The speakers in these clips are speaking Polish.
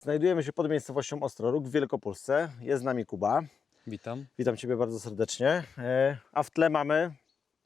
Znajdujemy się pod miejscowością Ostroróg w Wielkopolsce. Jest z nami Kuba. Witam. Witam Ciebie bardzo serdecznie. E, A w tle mamy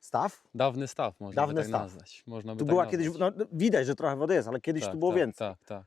staw. Dawny staw można Dawny by tak staw. nazwać. Można by Tu tak była nazwać. kiedyś, no, widać, że trochę wody jest, ale kiedyś tak, tu było tak, więcej. Tak, tak.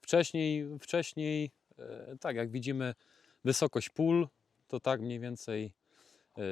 Wcześniej, wcześniej e, tak jak widzimy wysokość pól, to tak mniej więcej e,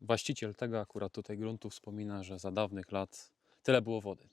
właściciel tego akurat tutaj gruntu wspomina, że za dawnych lat tyle było wody.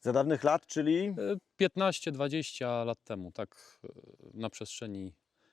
Za dawnych lat, czyli E, 15-20 lat temu, tak e, na przestrzeni,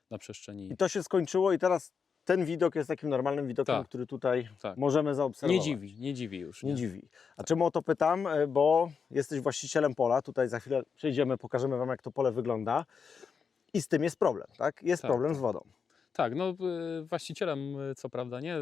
na przestrzeni i to się skończyło i teraz ten widok jest takim normalnym widokiem, Tak. który tutaj Tak. możemy zaobserwować. nie dziwi, nie dziwi już. Nie dziwi. A czemu o to pytam? E, Bo jesteś właścicielem pola. Tutaj za chwilę przejdziemy, pokażemy Wam, jak to pole wygląda. I z tym jest problem, tak? Jest Tak, problem tak. z wodą. Tak, no właścicielem co prawda nie,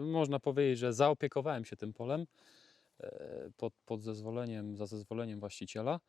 można powiedzieć, że zaopiekowałem się tym polem e, pod, pod zezwoleniem, za zezwoleniem właściciela.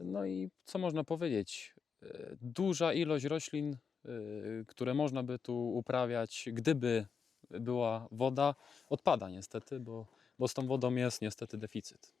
No i co można powiedzieć? E, Duża ilość roślin, y, które można by tu uprawiać, gdyby była woda, odpada niestety, bo, bo z tą wodą jest niestety deficyt.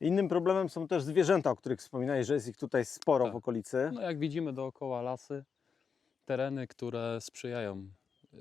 Innym problemem są też zwierzęta, o których wspominałeś, że jest ich tutaj sporo Tak. w okolicy. No jak widzimy dookoła lasy, tereny, które sprzyjają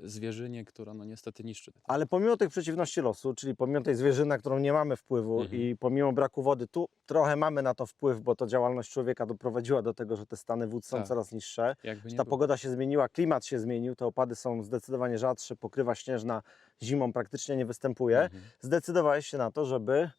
zwierzynie, która no niestety niszczy. Ale pomimo tych przeciwności losu, czyli pomimo tej zwierzyny, na którą nie mamy wpływu Mhm. i pomimo braku wody, tu trochę mamy na to wpływ, bo to działalność człowieka doprowadziła do tego, że te stany wód są Tak. coraz niższe. Jakby ta było. pogoda się zmieniła, klimat się zmienił, te opady są zdecydowanie rzadsze, pokrywa śnieżna zimą praktycznie nie występuje. Mhm. Zdecydowałeś się na to, żeby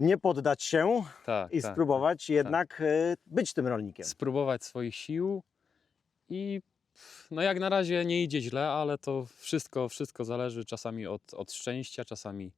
nie poddać się Tak, i tak, spróbować jednak y, być tym rolnikiem. tak. Spróbować swoich sił i no jak na razie nie idzie źle, ale to wszystko, wszystko zależy czasami od, od szczęścia, czasami,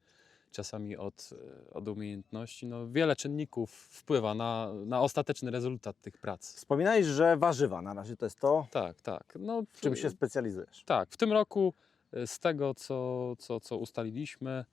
czasami od, e, od umiejętności. No, wiele czynników wpływa na, na ostateczny rezultat tych prac. Wspominałeś, że warzywa na razie to jest to, Tak, tak. No, w czym się specjalizujesz. Tak, w tym roku e, z tego, co, co, co ustaliliśmy,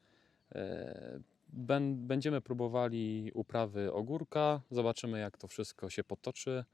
e, ben, będziemy próbowali uprawy ogórka. Zobaczymy, jak to wszystko się potoczy.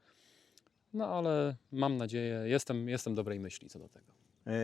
No ale mam nadzieję, jestem, jestem dobrej myśli co do tego.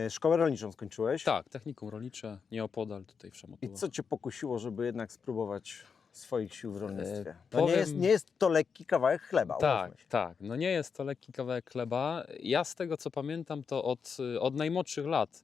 Y, Szkołę rolniczą skończyłeś. Tak, technikum rolnicze, nieopodal tutaj w I Szamotułach. co Cię pokusiło, żeby jednak spróbować swoich sił w rolnictwie? E, To nie, powiem- jest, nie jest to lekki kawałek chleba, Tak, umówmy się. tak. No nie jest to lekki kawałek chleba. Ja z tego co pamiętam, to od, od najmłodszych lat,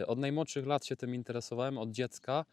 y, od najmłodszych lat się tym interesowałem, od dziecka.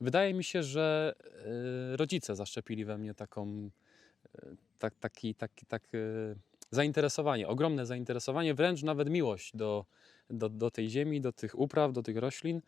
Wydaje mi się, że y, rodzice zaszczepili we mnie taką, y, tak, taki, taki, tak, y, zainteresowanie, ogromne zainteresowanie, wręcz nawet miłość do, do, do tej ziemi, do tych upraw, do tych roślin.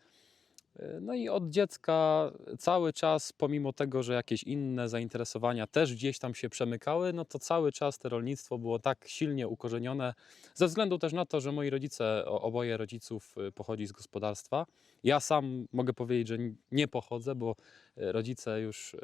Y, No i od dziecka cały czas, pomimo tego, że jakieś inne zainteresowania też gdzieś tam się przemykały, no to cały czas to rolnictwo było tak silnie ukorzenione, ze względu też na to, że moi rodzice, oboje rodziców y, pochodzi z gospodarstwa. Ja sam mogę powiedzieć, że nie pochodzę, bo y, rodzice już y,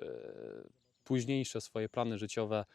późniejsze swoje plany życiowe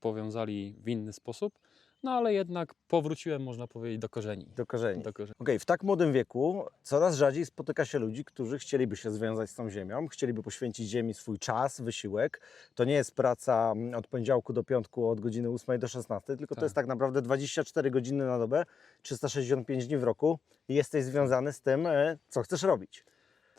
powiązali w inny sposób, no ale jednak powróciłem, można powiedzieć, do korzeni. Do korzeni. Do korzeni. Okej, w tak młodym wieku coraz rzadziej spotyka się ludzi, którzy chcieliby się związać z tą ziemią, chcieliby poświęcić ziemi swój czas, wysiłek. To nie jest praca mm, od poniedziałku do piątku od godziny 8 do 16, tylko to Tak. jest tak naprawdę 24 godziny na dobę, 365 dni w roku i jesteś związany z tym, e, co chcesz robić.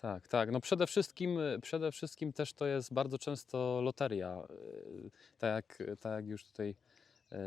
Tak, tak. No przede wszystkim, przede wszystkim też to jest bardzo często loteria. Yy, Tak jak, tak jak już tutaj yy,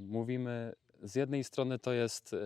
mówimy, z jednej strony to jest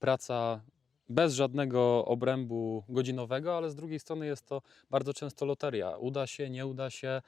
praca bez żadnego obrębu godzinowego, ale z drugiej strony jest to bardzo często loteria. Uda się, nie uda się,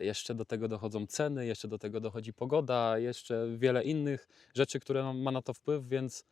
jeszcze do tego dochodzą ceny, jeszcze do tego dochodzi pogoda, jeszcze wiele innych rzeczy, które ma na to wpływ, więc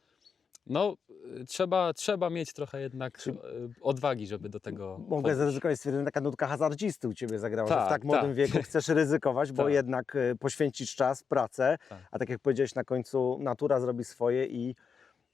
no, yy, trzeba, trzeba mieć trochę jednak Czy- yy, odwagi, żeby do tego Mogę podejść. zaryzykować stwierdzenie, taka nutka hazardzisty u Ciebie zagrała, że w Tak, tak młodym tak. wieku chcesz ryzykować, bo Tak. jednak e, poświęcisz czas, pracę, a tak jak powiedziałeś na końcu, natura zrobi swoje i,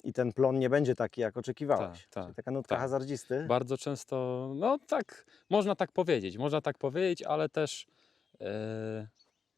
i ten plon nie będzie taki, jak oczekiwałeś. Tak, tak, taka nutka tak. hazardzisty. Bardzo często, no tak, można tak powiedzieć, można tak powiedzieć, ale też, e,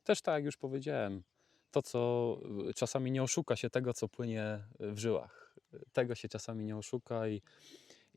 też tak jak już powiedziałem, to co czasami nie oszuka się tego, co płynie w żyłach. Tego się czasami nie oszuka i,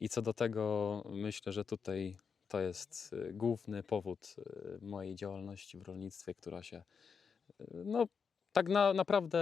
i co do tego myślę, że tutaj to jest e, główny powód e, mojej działalności w rolnictwie, która się, e, no tak na, naprawdę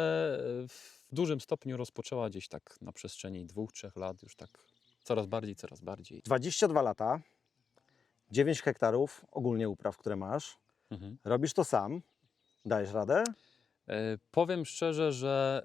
w dużym stopniu rozpoczęła gdzieś tak na przestrzeni dwóch, trzech lat, już tak coraz bardziej, coraz bardziej. 22 lata, 9 hektarów ogólnie upraw, które masz. Mhm. Robisz to sam. Dajesz radę? E, Powiem szczerze, że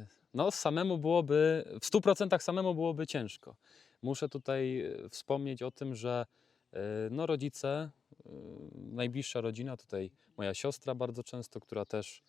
e, no, samemu byłoby, w 100% samemu byłoby ciężko. Muszę tutaj e, wspomnieć o tym, że e, no, rodzice, e, najbliższa rodzina, tutaj moja siostra bardzo często, która też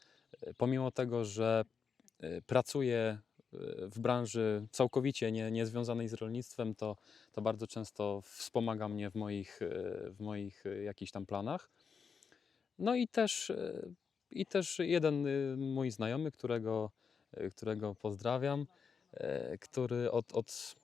pomimo tego, że pracuje w branży całkowicie nie, nie związanej z rolnictwem, to, to bardzo często wspomaga mnie w moich, w moich jakichś tam planach. No i też, i też jeden y, mój znajomy, którego, którego pozdrawiam, e, który od, od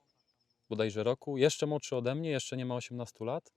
bodajże roku, jeszcze młodszy ode mnie, jeszcze nie ma 18 lat,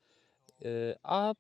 e, a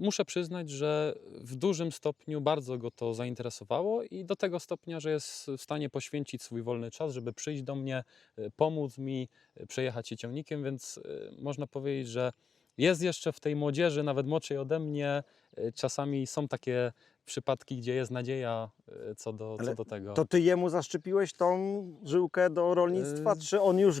muszę przyznać, że w dużym stopniu bardzo go to zainteresowało i do tego stopnia, że jest w stanie poświęcić swój wolny czas, żeby przyjść do mnie, e, pomóc mi, e, przejechać się ciągnikiem, więc e, można powiedzieć, że jest jeszcze w tej młodzieży, nawet młodszej ode mnie, e, czasami są takie przypadki, gdzie jest nadzieja e, co do, co do tego. To ty jemu zaszczepiłeś tą żyłkę do rolnictwa, Y- czy on już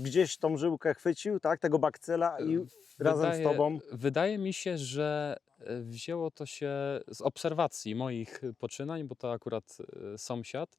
gdzieś tą żyłkę chwycił, tak, tego bakcyla i razem z tobą? Wydaje mi się, że wzięło to się z obserwacji moich poczynań, bo to akurat sąsiad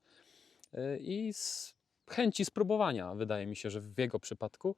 i z chęci spróbowania, wydaje mi się, że w jego przypadku.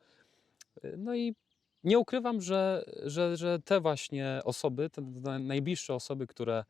No i nie ukrywam, że, że, że te właśnie osoby, te na- najbliższe osoby, które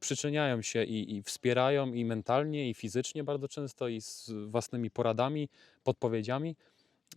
przyczyniają się i, i wspierają i mentalnie, i fizycznie bardzo często, i z własnymi poradami, podpowiedziami,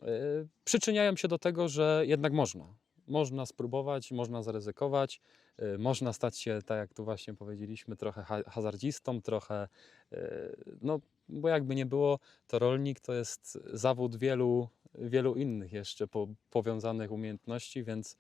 e, przyczyniają się do tego, że jednak można. Można spróbować, można zaryzykować, e, można stać się, tak jak tu właśnie powiedzieliśmy, trochę ha- hazardzistą, trochę, e, no bo jakby nie było, to rolnik to jest zawód wielu, wielu innych jeszcze po, powiązanych umiejętności, więc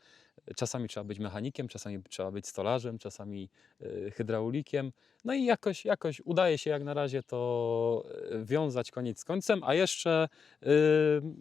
czasami trzeba być mechanikiem, czasami trzeba być stolarzem, czasami e, hydraulikiem. No i jakoś, jakoś udaje się jak na razie to e, wiązać koniec z końcem, a jeszcze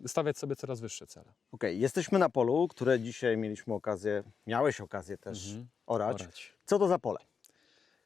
stawiać sobie coraz wyższe cele. Okej, jesteśmy na polu, które dzisiaj mieliśmy okazję, miałeś okazję też Mhm. orać. Orać. Co to za pole?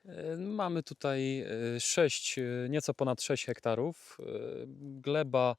E, Mamy tutaj 6, nieco ponad 6 hektarów. E, Gleba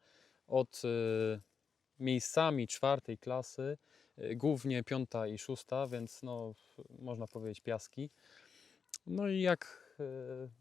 od e, miejscami czwartej klasy, e, głównie piąta i szósta, więc no, można powiedzieć piaski. No i jak e,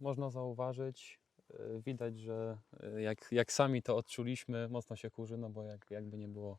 można zauważyć, e, widać, że jak, jak sami to odczuliśmy, mocno się kurzy, no bo jak, jakby nie było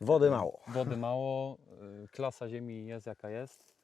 Wody mało. Wody mało, y, klasa ziemi jest jaka jest.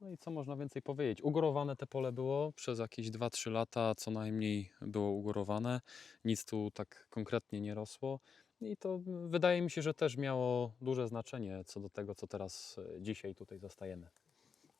No i co można więcej powiedzieć? Ugorowane te pole było przez jakieś 2-3 lata, co najmniej było ugorowane. Nic tu tak konkretnie nie rosło. I to wydaje mi się, że też miało duże znaczenie co do tego, co teraz y, dzisiaj tutaj zostajemy.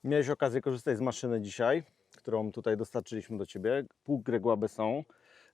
Miałeś okazję korzystać z maszyny dzisiaj, którą tutaj dostarczyliśmy do Ciebie. Pług Gregua Besson,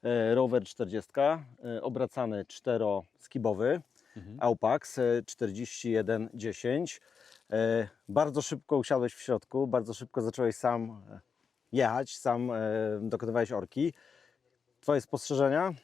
e, rower 40, e, obracany czteroskibowy, Mhm. Aupax e, 4110. E, Bardzo szybko usiadłeś w środku, bardzo szybko zacząłeś sam e, jechać, sam e, dokonywałeś orki. Twoje spostrzeżenia?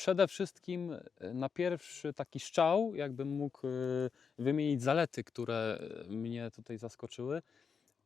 Przede wszystkim y, na pierwszy taki szczał, jakbym mógł y, wymienić zalety, które y, mnie tutaj zaskoczyły,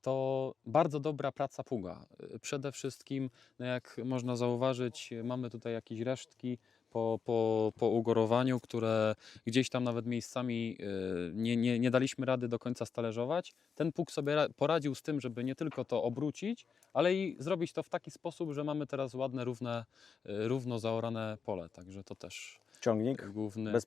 to bardzo dobra praca pługa. Przede wszystkim, no jak można zauważyć, mamy tutaj jakieś resztki po, po, po ugorowaniu, które gdzieś tam nawet miejscami y, nie, nie, nie daliśmy rady do końca stalerzować. Ten pług sobie ra- poradził z tym, żeby nie tylko to obrócić, ale i zrobić to w taki sposób, że mamy teraz ładne, równe, y, równo zaorane pole. Także to też Ciągnik główny. bez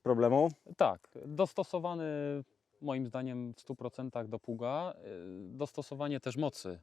problemu. Tak, dostosowany moim zdaniem w 100% do pługa. y, Dostosowanie też mocy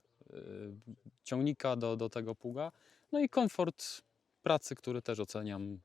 ciągnika do, do tego pługa. No i komfort pracy, który też oceniam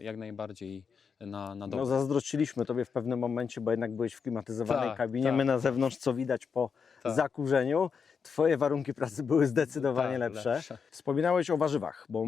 jak najbardziej na, na No, dobry. zazdrościliśmy Tobie w pewnym momencie, bo jednak byłeś w klimatyzowanej Tak, kabinie. tak. My na zewnątrz, co widać po Tak. zakurzeniu. Twoje warunki pracy były zdecydowanie Tak, lepsze. Wspominałeś o warzywach, bo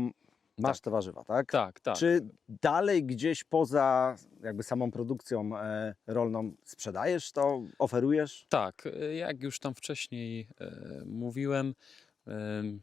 masz Tak. te warzywa, tak? Tak, tak. Czy dalej gdzieś poza jakby samą produkcją e, rolną sprzedajesz to, oferujesz? Tak, y, jak już tam wcześniej e, mówiłem, em,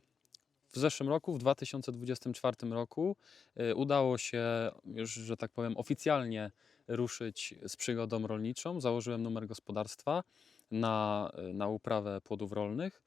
w zeszłym roku, w 2024 roku, e, udało się już, że tak powiem, oficjalnie ruszyć z przygodą rolniczą. Założyłem numer gospodarstwa na, e, na uprawę płodów rolnych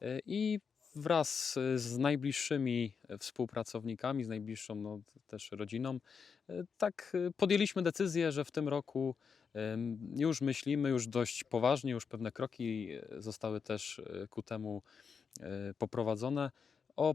e, i wraz z najbliższymi współpracownikami, z najbliższą no, też rodziną, tak podjęliśmy decyzję, że w tym roku Już myślimy, już dość poważnie, już pewne kroki zostały też ku temu poprowadzone o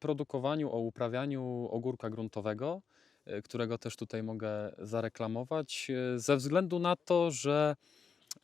produkowaniu, o uprawianiu ogórka gruntowego, y, którego też tutaj mogę zareklamować, y, ze względu na to, że y,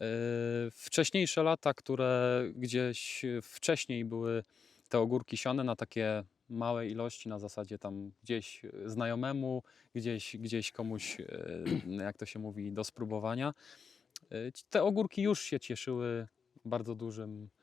wcześniejsze lata, które gdzieś wcześniej były te ogórki siane na takie małe ilości, na zasadzie tam gdzieś znajomemu, gdzieś, gdzieś komuś, jak to się mówi, do spróbowania. Te ogórki już się cieszyły bardzo dużym, e,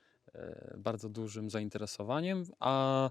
bardzo dużym zainteresowaniem, a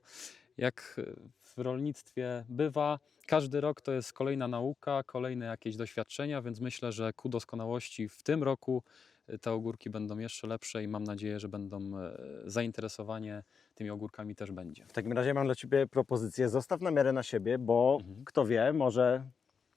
jak w rolnictwie bywa, każdy rok to jest kolejna nauka, kolejne jakieś doświadczenia, więc myślę, że ku doskonałości w tym roku e, te ogórki będą jeszcze lepsze i mam nadzieję, że będą e, zainteresowanie tymi ogórkami też będzie. W takim razie mam dla Ciebie propozycję. Zostaw namiarę na siebie, bo Mhm. kto wie, może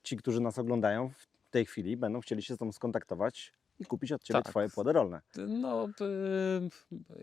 ci, którzy nas oglądają w tej chwili, będą chcieli się z Tobą skontaktować i kupić od Ciebie Tak. Twoje płody rolne. No,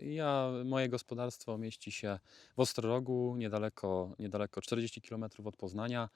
y, ja, moje gospodarstwo mieści się w Ostrorogu, niedaleko, niedaleko 40 km od Poznania.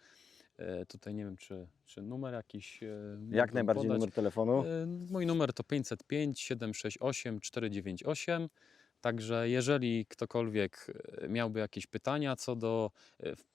E, Tutaj nie wiem, czy, czy numer jakiś. e, Jak najbardziej podać. numer telefonu. E, Mój numer to 505 768 498. Także jeżeli ktokolwiek miałby jakieś pytania co do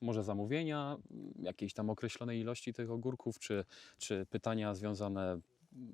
może zamówienia jakiejś tam określonej ilości tych ogórków, czy, czy pytania związane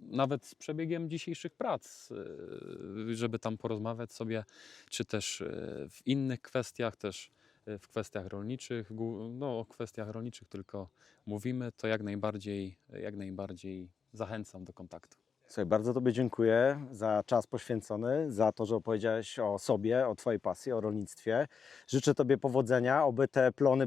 nawet z przebiegiem dzisiejszych prac, e, żeby tam porozmawiać sobie, czy też e, w innych kwestiach, też e, w kwestiach rolniczych, no o kwestiach rolniczych tylko mówimy, to jak najbardziej, jak najbardziej zachęcam do kontaktu. Słuchaj, bardzo Tobie dziękuję za czas poświęcony, za to, że opowiedziałeś o sobie, o Twojej pasji, o rolnictwie. Życzę Tobie powodzenia, oby te plony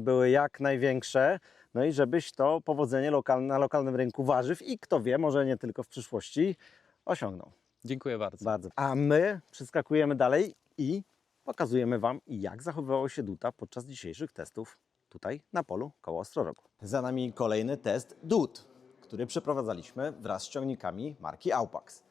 były jak największe, no i żebyś to powodzenie na lokalnym rynku warzyw i kto wie, może nie tylko w przyszłości osiągnął. Dziękuję bardzo. Bardzo. A my przeskakujemy dalej i pokazujemy Wam, jak zachowywało się Duta podczas dzisiejszych testów tutaj na polu koło Ostrorogu. Za nami kolejny test DUT, który przeprowadzaliśmy wraz z ciągnikami marki Aupax.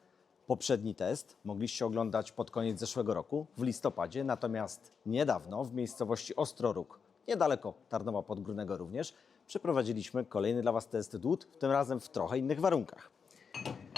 Poprzedni test mogliście oglądać pod koniec zeszłego roku, w listopadzie, natomiast niedawno w miejscowości Ostroróg, niedaleko Tarnowa Podgórnego również, przeprowadziliśmy kolejny dla Was test DUT, tym razem w trochę innych warunkach.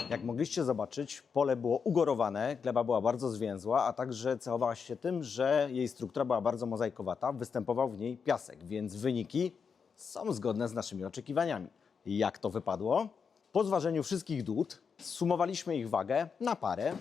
Jak mogliście zobaczyć, pole było ugorowane, gleba była bardzo zwięzła, a także cechowała się tym, że jej struktura była bardzo mozaikowata, występował w niej piasek, więc wyniki są zgodne z naszymi oczekiwaniami. Jak to wypadło? Po zważeniu wszystkich dód sumowaliśmy ich wagę na parę,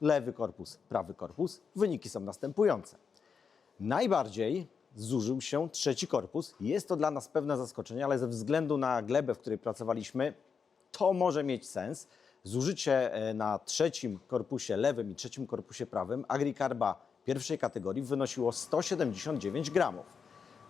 lewy korpus, prawy korpus. Wyniki są następujące. Najbardziej zużył się trzeci korpus. Jest to dla nas pewne zaskoczenie, ale ze względu na glebę, w której pracowaliśmy, to może mieć sens. Zużycie e, na trzecim korpusie lewym i trzecim korpusie prawym agrikarba pierwszej kategorii wynosiło 179 gramów.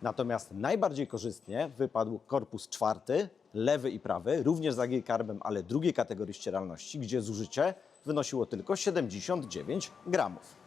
Natomiast najbardziej korzystnie wypadł korpus czwarty, lewy i prawy, również z agrikarbem, ale drugiej kategorii ścieralności, gdzie zużycie wynosiło tylko 79 gramów.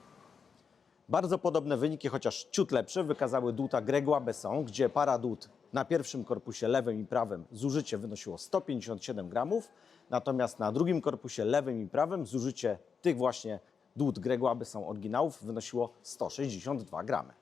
Bardzo podobne wyniki, chociaż ciut lepsze, wykazały dłuta Gregoire Besson, gdzie para dłut na pierwszym korpusie lewym i prawym zużycie wynosiło 157 gramów, natomiast na drugim korpusie lewym i prawym zużycie tych właśnie dłut Gregoire Besson oryginałów wynosiło 162 gramy.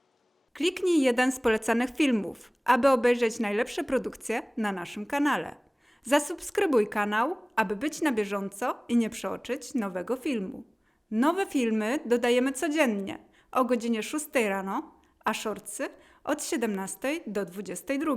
Kliknij jeden z polecanych filmów, aby obejrzeć najlepsze produkcje na naszym kanale. Zasubskrybuj kanał, aby być na bieżąco i nie przeoczyć nowego filmu. Nowe filmy dodajemy codziennie o godzinie 6 rano, a shortsy od 17 do 22.